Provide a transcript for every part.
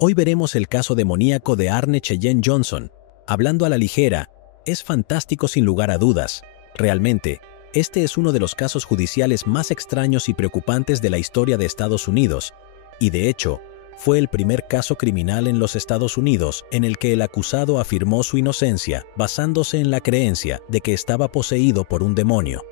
Hoy veremos el caso demoníaco de Arne Cheyenne Johnson. Hablando a la ligera, es fantástico sin lugar a dudas. Realmente, este es uno de los casos judiciales más extraños y preocupantes de la historia de Estados Unidos, y de hecho, fue el primer caso criminal en los Estados Unidos en el que el acusado afirmó su inocencia basándose en la creencia de que estaba poseído por un demonio.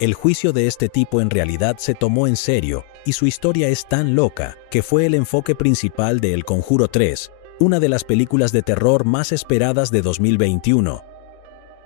El juicio de este tipo en realidad se tomó en serio y su historia es tan loca que fue el enfoque principal de El Conjuro 3, una de las películas de terror más esperadas de 2021.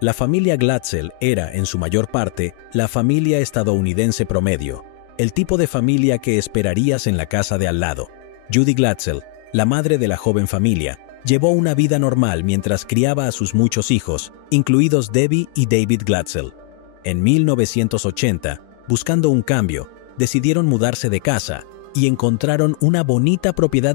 La familia Glatzel era, en su mayor parte, la familia estadounidense promedio, el tipo de familia que esperarías en la casa de al lado. Judy Glatzel, la madre de la joven familia, llevó una vida normal mientras criaba a sus muchos hijos, incluidos Debbie y David Glatzel. En 1980, buscando un cambio, decidieron mudarse de casa y encontraron una bonita propiedad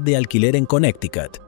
de alquiler en Connecticut.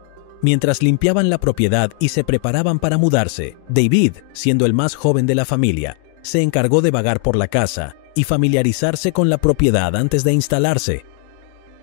Mientras limpiaban la propiedad y se preparaban para mudarse, David, siendo el más joven de la familia, se encargó de vagar por la casa y familiarizarse con la propiedad antes de instalarse.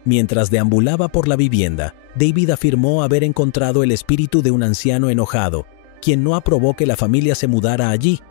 Mientras deambulaba por la vivienda, David afirmó haber encontrado el espíritu de un anciano enojado, quien no aprobó que la familia se mudara allí.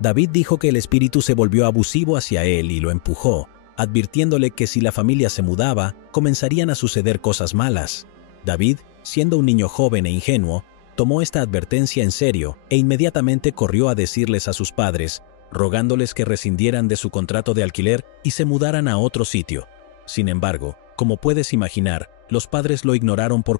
David dijo que el espíritu se volvió abusivo hacia él y lo empujó, advirtiéndole que si la familia se mudaba, comenzarían a suceder cosas malas. David, siendo un niño joven e ingenuo, tomó esta advertencia en serio e inmediatamente corrió a decirles a sus padres, rogándoles que rescindieran de su contrato de alquiler y se mudaran a otro sitio. Sin embargo, como puedes imaginar, los padres lo ignoraron por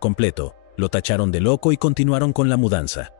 completo, lo tacharon de loco y continuaron con la mudanza.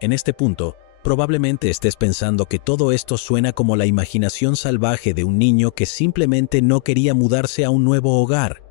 En este punto, probablemente estés pensando que todo esto suena como la imaginación salvaje de un niño que simplemente no quería mudarse a un nuevo hogar.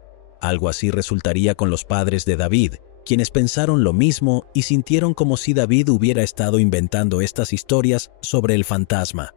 Algo así resultaría con los padres de David, quienes pensaron lo mismo y sintieron como si David hubiera estado inventando estas historias sobre el fantasma.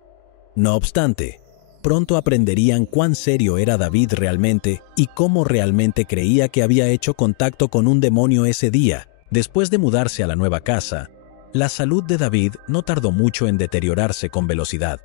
No obstante, pronto aprenderían cuán serio era David realmente y cómo realmente creía que había hecho contacto con un demonio ese día. Después de mudarse a la nueva casa, la salud de David no tardó mucho en deteriorarse con velocidad.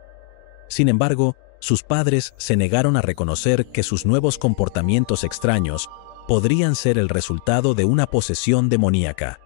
Sin embargo, sus padres se negaron a reconocer que sus nuevos comportamientos extraños podrían ser el resultado de una posesión demoníaca.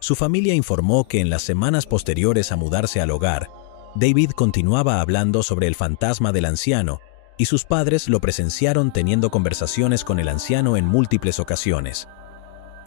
Su familia informó que en las semanas posteriores a mudarse al hogar, David continuaba hablando sobre el fantasma del anciano, y sus padres lo presenciaron teniendo conversaciones con el anciano en múltiples ocasiones.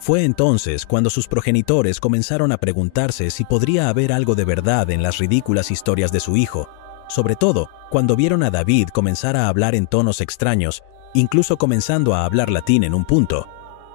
Fue entonces cuando sus progenitores comenzaron a preguntarse si podría haber algo de verdad en las ridículas historias de su hijo, sobre todo cuando vieron a David comenzar a hablar en tonos extraños incluso comenzando a hablar latín en un punto.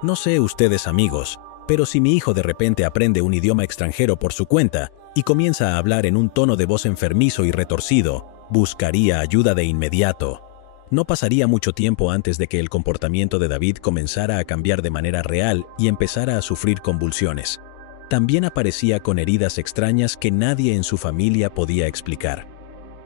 No sé ustedes amigos, pero si mi hijo de repente aprende un idioma extranjero por su cuenta y comienza a hablar en un tono de voz enfermizo y retorcido, buscaría ayuda de inmediato. No pasaría mucho tiempo antes de que el comportamiento de David comenzara a cambiar de manera real y empezara a sufrir convulsiones. También aparecía con heridas extrañas que nadie en su familia podía explicar.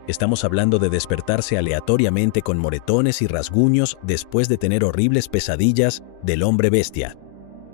Estamos hablando de despertarse aleatoriamente con moretones y rasguños después de tener horribles pesadillas del hombre bestia.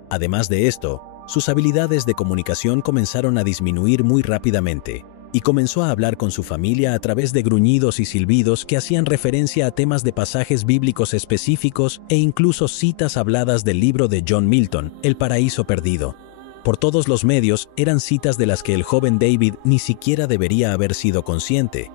Además de esto, sus habilidades de comunicación comenzaron a disminuir muy rápidamente, y comenzó a hablar con su familia a través de gruñidos y silbidos que hacían referencia a temas de pasajes bíblicos específicos e incluso citas habladas del libro de John Milton, El Paraíso Perdido. Por todos los medios eran citas de las que el joven David ni siquiera debería haber sido consciente,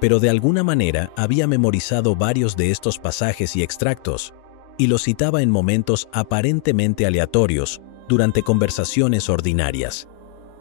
pero de alguna manera había memorizado varios de estos pasajes y extractos, y los citaba en momentos aparentemente aleatorios, durante conversaciones ordinarias.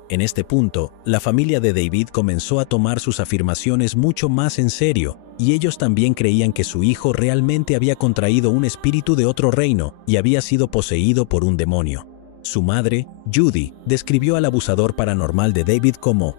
En este punto, la familia de David comenzó a tomar sus afirmaciones mucho más en serio, y ellos también creían que su hijo realmente había contraído un espíritu de otro reino y había sido poseído por un demonio. Su madre, Judy, describió al abusador paranormal de David como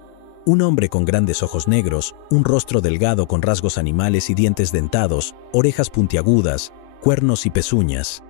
un hombre con grandes ojos negros, un rostro delgado con rasgos animales y dientes dentados, orejas puntiagudas, cuernos y pezuñas.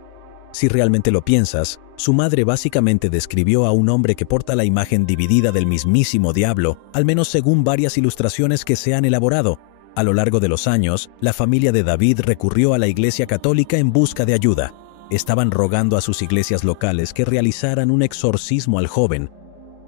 Si realmente lo piensas, su madre básicamente describió a un hombre que porta la imagen dividida del mismísimo diablo, al menos según varias ilustraciones que se han elaborado. A lo largo de los años, la familia de David recurrió a la Iglesia Católica en busca de ayuda. Estaban rogando a sus iglesias locales que realizaran un exorcismo al joven,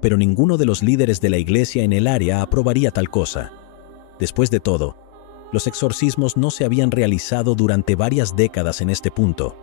pero ninguno de los líderes de la iglesia en el área aprobaría tal cosa. Después de todo, los exorcismos no se habían realizado durante varias décadas en este punto.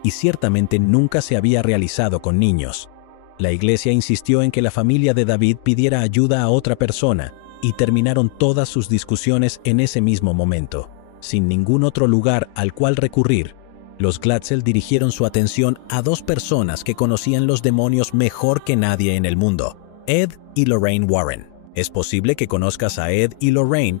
Y ciertamente nunca se había realizado con niños. La iglesia insistió en que la familia de David pidiera ayuda a otra persona, y terminaron todas sus discusiones en ese mismo momento. Sin ningún otro lugar al cual recurrir, los Glatzel dirigieron su atención a dos personas que conocían los demonios mejor que nadie en el mundo, Ed y Lorraine Warren. Es posible que conozcas a Ed y Lorraine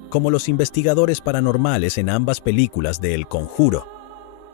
como los investigadores paranormales en ambas películas de El Conjuro.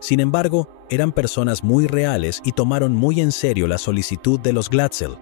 Sin embargo, eran personas muy reales y tomaron muy en serio la solicitud de los Glatzel.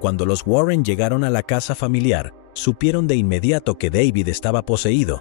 Cuando los Warren llegaron a la casa familiar, supieron de inmediato que David estaba poseído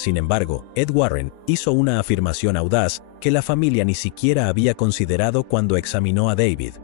sin embargo, Ed Warren hizo una afirmación audaz que la familia ni siquiera había considerado cuando examinó a David.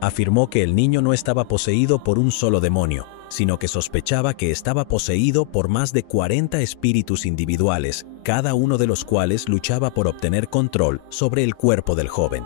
Afirmó que el niño no estaba poseído por un solo demonio, sino que sospechaba que estaba poseído por más de 40 espíritus individuales, cada uno de los cuales luchaba por obtener control sobre el cuerpo del joven.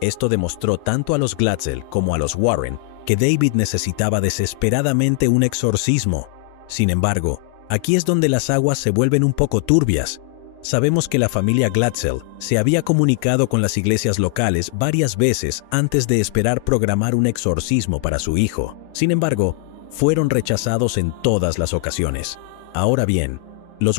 Esto demostró tanto a los Glatzel como a los Warren que David necesitaba desesperadamente un exorcismo. Sin embargo, Aquí es donde las aguas se vuelven un poco turbias. Sabemos que la familia Glatzel se había comunicado con las iglesias locales varias veces antes de esperar programar un exorcismo para su hijo. Sin embargo, fueron rechazados en todas las ocasiones. Ahora bien, los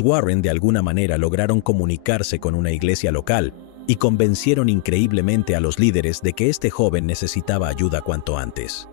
Warren de alguna manera lograron comunicarse con una iglesia local y convencieron increíblemente a los líderes de que este joven necesitaba ayuda cuanto antes.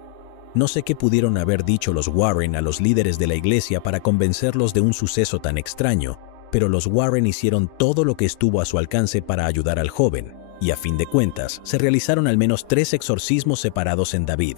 No sé qué pudieron haber dicho los Warren a los líderes de la iglesia para convencerlos de un suceso tan extraño, pero los Warren hicieron todo lo que estuvo a su alcance para ayudar al joven, y a fin de cuentas se realizaron al menos tres exorcismos separados en David.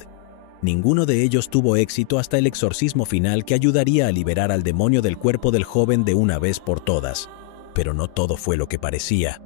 Ninguno de ellos tuvo éxito hasta el exorcismo final que ayudaría a liberar al demonio del cuerpo del joven de una vez por todas. Pero no todo fue lo que parecía.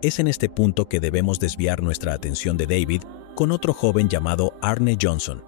Es en este punto que debemos desviar nuestra atención de David con otro joven llamado Arne Johnson.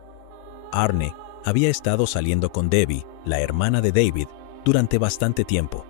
Arne había estado saliendo con Debbie, la hermana de David, durante bastante tiempo.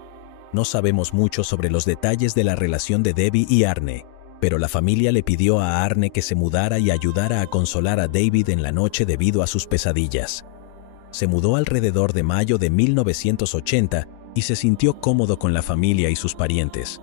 No sabemos mucho sobre los detalles de la relación de Debbie y Arne, pero la familia le pidió a Arne que se mudara y ayudara a consolar a David en la noche debido a sus pesadillas. Se mudó alrededor de mayo de 1980 y se sintió cómodo con la familia y sus parientes.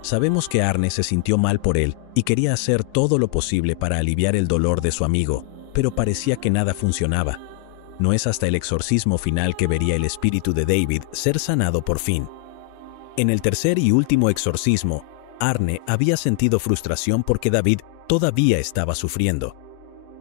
Sabemos que Arne se sintió mal por él y quería hacer todo lo posible para aliviar el dolor de su amigo, pero parecía que nada funcionaba. No es hasta el exorcismo final que vería el espíritu de David ser sanado por fin. En el tercer y último exorcismo, Arne había sentido frustración porque David todavía estaba sufriendo.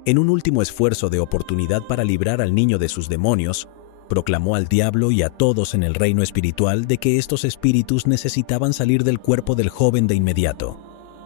En un último esfuerzo de oportunidad para librar al niño de sus demonios, proclamó al diablo y a todos en el reino espiritual de que estos espíritus necesitaban salir del cuerpo del joven de inmediato.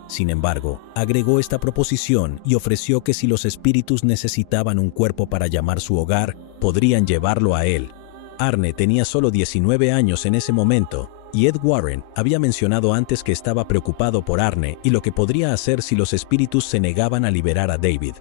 Sin embargo, agregó esta proposición y ofreció que si los espíritus necesitaban un cuerpo para llamar su hogar, podrían llevarlo a él. Arne tenía solo 19 años en ese momento, y Ed Warren había mencionado antes que estaba preocupado por Arne y lo que podría hacer si los espíritus se negaban a liberar a David.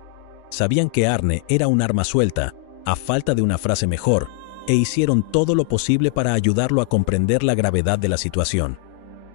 Sabían que Arne era un arma suelta, a falta de una frase mejor, e hicieron todo lo posible para ayudarlo a comprender la gravedad de la situación.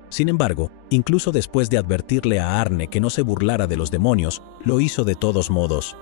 Sin embargo, incluso después de advertirle a Arne que no se burlara de los demonios, lo hizo de todos modos.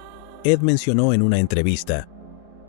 Ed mencionó en una entrevista,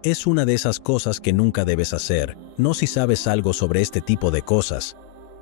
es una de esas cosas que nunca debes hacer, no si sabes algo sobre este tipo de cosas.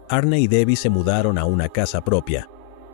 Arne y Debbie se mudaron a una casa propia.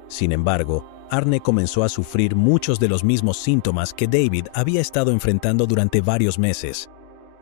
Sin embargo, Arne comenzó a sufrir muchos de los mismos síntomas que David había estado enfrentando durante varios meses.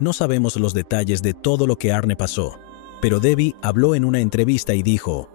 No sabemos los detalles de todo lo que Arne pasó, pero Debbie habló en una entrevista y dijo,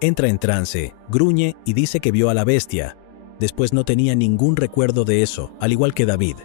Entra en trance, gruñe y dice que vio a la bestia. Después no tenía ningún recuerdo de eso, al igual que David.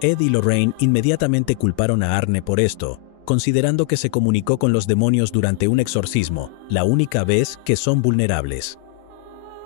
Ed y Lorraine inmediatamente culparon a Arne por esto, considerando que se comunicó con los demonios durante un exorcismo, la única vez que son vulnerables.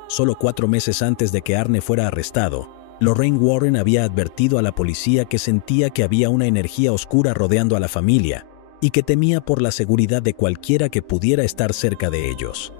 Solo cuatro meses antes de que Arne fuera arrestado, Lorraine Warren había advertido a la policía que sentía que había una energía oscura rodeando a la familia, y que temía por la seguridad de cualquiera que pudiera estar cerca de ellos.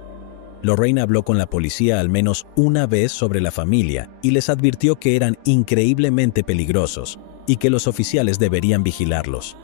Lorraine habló con la policía al menos una vez sobre la familia y les advirtió que eran increíblemente peligrosos y que los oficiales deberían vigilarlos.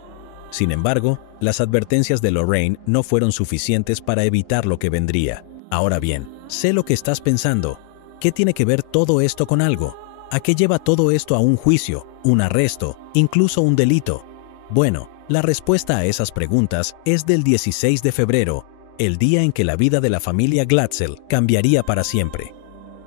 Sin embargo, las advertencias de Lorraine no fueron suficientes para evitar lo que vendría. Ahora bien, sé lo que estás pensando. ¿Qué tiene que ver todo esto con algo? ¿A qué lleva todo esto a un juicio, un arresto, incluso un delito? Bueno, la respuesta a esas preguntas es del 16 de febrero, el día en que la vida de la familia Glatzel cambiaría para siempre.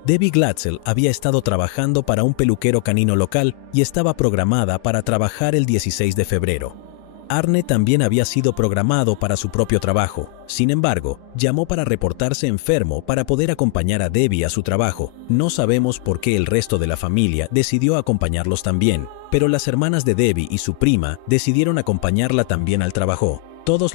Debbie Glatzel había estado trabajando para un peluquero canino local y estaba programada para trabajar el 16 de febrero. Arne también había sido programado para su propio trabajo. Sin embargo, llamó para reportarse enfermo para poder acompañar a Debbie a su trabajo. No sabemos por qué el resto de la familia decidió acompañarlos también, pero las hermanas de Debbie y su prima decidieron acompañarla también al trabajo. Todos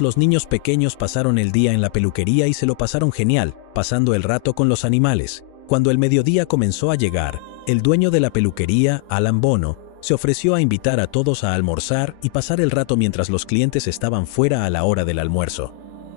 los niños pequeños pasaron el día en la peluquería y se lo pasaron genial, pasando el rato con los animales. Cuando el mediodía comenzó a llegar, el dueño de la peluquería, Alan Bono, se ofreció a invitar a todos a almorzar y pasar el rato mientras los clientes estaban fuera a la hora del almuerzo.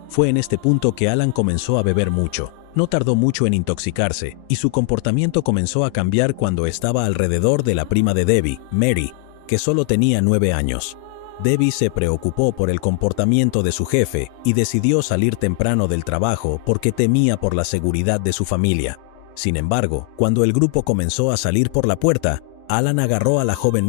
Fue en este punto que Alan comenzó a beber mucho. No tardó mucho en intoxicarse, y su comportamiento comenzó a cambiar cuando estaba alrededor de la prima de Debbie, Mary, que solo tenía nueve años. Debbie se preocupó por el comportamiento de su jefe y decidió salir temprano del trabajo porque temía por la seguridad de su familia. Sin embargo, cuando el grupo comenzó a salir por la puerta, Alan agarró a la joven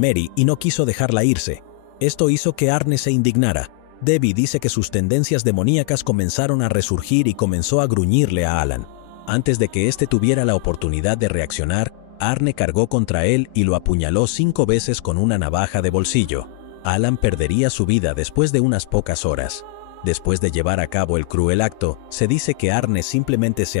Mary y no quiso dejarla irse. Esto hizo que Arne se indignara. Debbie dice que sus tendencias demoníacas comenzaron a resurgir y comenzó a gruñirle a Alan. Antes de que éste tuviera la oportunidad de reaccionar, Arne cargó contra él y lo apuñaló cinco veces con una navaja de bolsillo. Alan perdería su vida después de unas pocas horas. Después de llevar a cabo el cruel acto, se dice que Arne simplemente se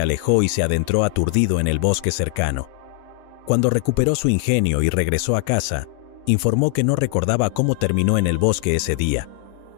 alejó y se adentró aturdido en el bosque cercano. Cuando recuperó su ingenio y regresó a casa, informó que no recordaba cómo terminó en el bosque ese día.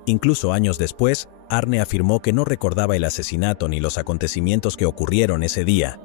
Incluso años después, Arne afirmó que no recordaba el asesinato ni los acontecimientos que ocurrieron ese día.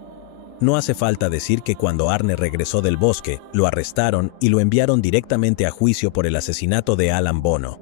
No hace falta decir que cuando Arne regresó del bosque, lo arrestaron y lo enviaron directamente a juicio por el asesinato de Alan Bono.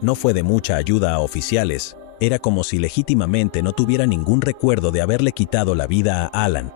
No fue de mucha ayuda a oficiales, era como si legítimamente no tuviera ningún recuerdo de haberle quitado la vida a Alan,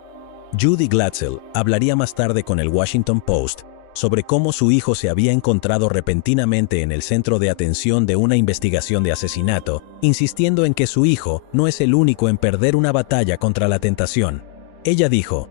Judy Glatzel hablaría más tarde con el Washington Post sobre cómo su hijo se había encontrado repentinamente en el centro de atención de una investigación de asesinato, insistiendo en que su hijo no es el único en perder una batalla contra la tentación. Ella dijo,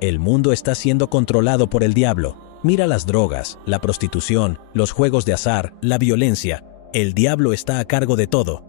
El mundo está siendo controlado por el diablo. Mira las drogas, la prostitución, los juegos de azar, la violencia. El diablo está a cargo de todo.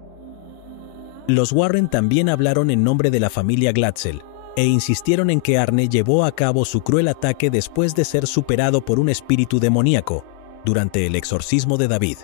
Los Warren también hablaron en nombre de la familia Glatzel, e insistieron en que Arne llevó a cabo su cruel ataque después de ser superado por un espíritu demoníaco durante el exorcismo de David.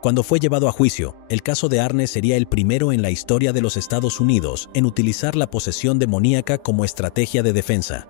Cuando fue llevado a juicio, el caso de Arne sería el primero en la historia de los Estados Unidos en utilizar la posesión demoníaca como estrategia de defensa.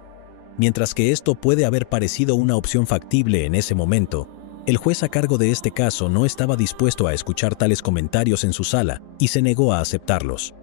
Mientras que esto puede haber parecido una opción factible en ese momento, el juez a cargo de este caso no estaba dispuesto a escuchar tales comentarios en su sala y se negó a aceptarlos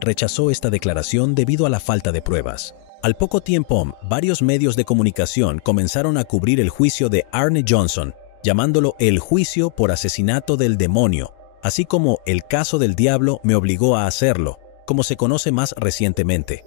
rechazó esta declaración debido a la falta de pruebas. Al poco tiempo, varios medios de comunicación comenzaron a cubrir el juicio de Arne Johnson, llamándolo el juicio por asesinato del demonio, así como el caso del diablo me obligó a hacerlo, como se conoce más recientemente.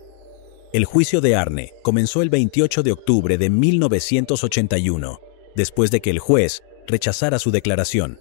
El juicio de Arne comenzó el 28 de octubre de 1981, después de que el juez rechazara su declaración.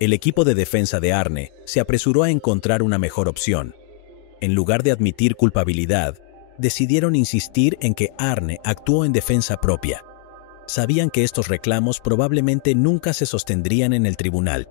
El equipo de defensa de Arne se apresuró a encontrar una mejor opción, en lugar de admitir culpabilidad, decidieron insistir en que Arne actuó en defensa propia. Sabían que estos reclamos probablemente nunca se sostendrían en el tribunal,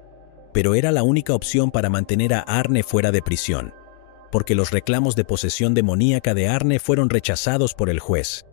pero era la única opción para mantener a Arne fuera de prisión, porque los reclamos de posesión demoníaca de Arne fueron rechazados por el juez.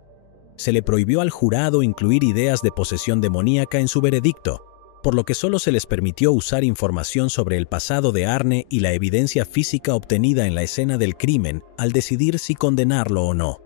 Se le prohibió al jurado incluir ideas de posesión demoníaca en su veredicto, por lo que solo se les permitió usar información sobre el pasado de Arne y la evidencia física obtenida en la escena del crimen al decidir si condenarlo o no.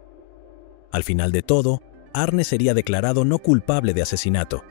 Al final de todo, Arne sería declarado no culpable de asesinato.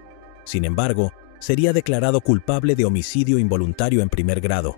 Sin embargo, sería declarado culpable de homicidio involuntario en primer grado.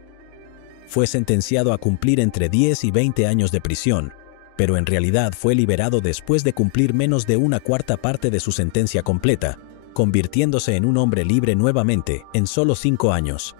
Fue sentenciado a cumplir entre 10 y 20 años de prisión, pero en realidad fue liberado después de cumplir menos de una cuarta parte de su sentencia completa, convirtiéndose en un hombre libre nuevamente en solo cinco años.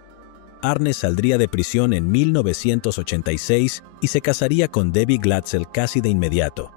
Arne saldría de prisión en 1986 y se casaría con Debbie Glatzel casi de inmediato.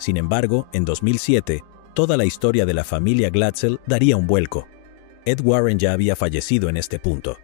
Sin embargo, en 2007, toda la historia de la familia Glatzel daría un vuelco. Ed Warren ya había fallecido en este punto.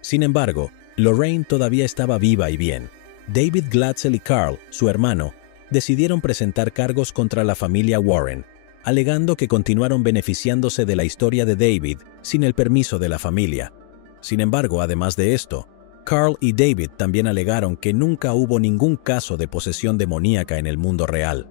Sin embargo, Lorraine todavía estaba viva y bien. David Glatzel y Carl, su hermano, decidieron presentar cargos contra la familia Warren, alegando que continuaron beneficiándose de la historia de David sin el permiso de la familia. Sin embargo, además de esto, Carl y David también alegaron que nunca hubo ningún caso de posesión demoníaca en el mundo real.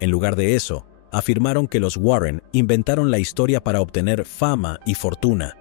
En lugar de eso, afirmaron que los Warren inventaron la historia para obtener fama y fortuna.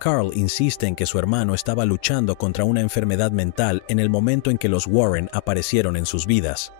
Carl insiste en que su hermano estaba luchando contra una enfermedad mental en el momento en que los Warren aparecieron en sus vidas.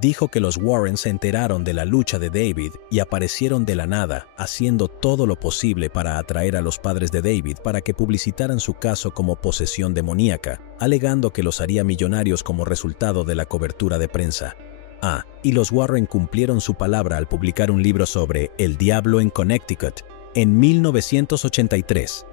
Dijo que los Warren se enteraron de la lucha de David y aparecieron de la nada, haciendo todo lo posible para atraer a los padres de David para que publicitaran su caso como posesión demoníaca, alegando que los haría millonarios como resultado de la cobertura de prensa. Ah, y los Warren cumplieron su palabra al publicar un libro sobre El Diablo en Connecticut en 1983.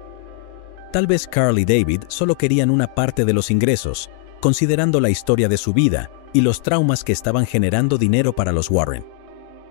Tal vez Carl y David solo querían una parte de los ingresos, considerando la historia de su vida y los traumas que estaban generando dinero para los Warren.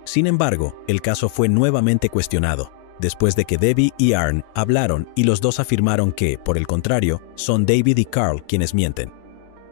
Sin embargo, el caso fue nuevamente cuestionado, después de que Debbie y Arn hablaron y los dos afirmaron que, por el contrario, son David y Carl quienes mienten.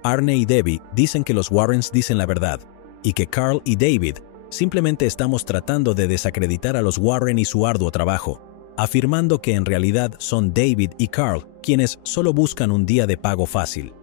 Arne y Debbie dicen que los Warrens dicen la verdad, y que Carl y David simplemente estamos tratando de desacreditar a los Warren y su arduo trabajo, afirmando que en realidad son David y Carl quienes solo buscan un día de pago fácil.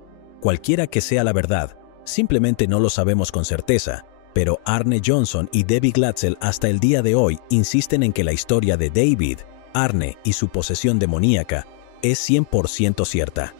Cualquiera que sea la verdad, simplemente no lo sabemos con certeza, pero Arne Johnson y Debbie Glatzel hasta el día de hoy insisten en que la historia de David, Arne y su posesión demoníaca es 100% cierta.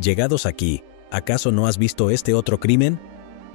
Llegados aquí, ¿acaso no has visto este otro crimen?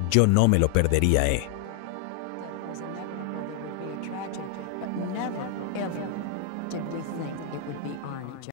Yo no me lo perdería, eh.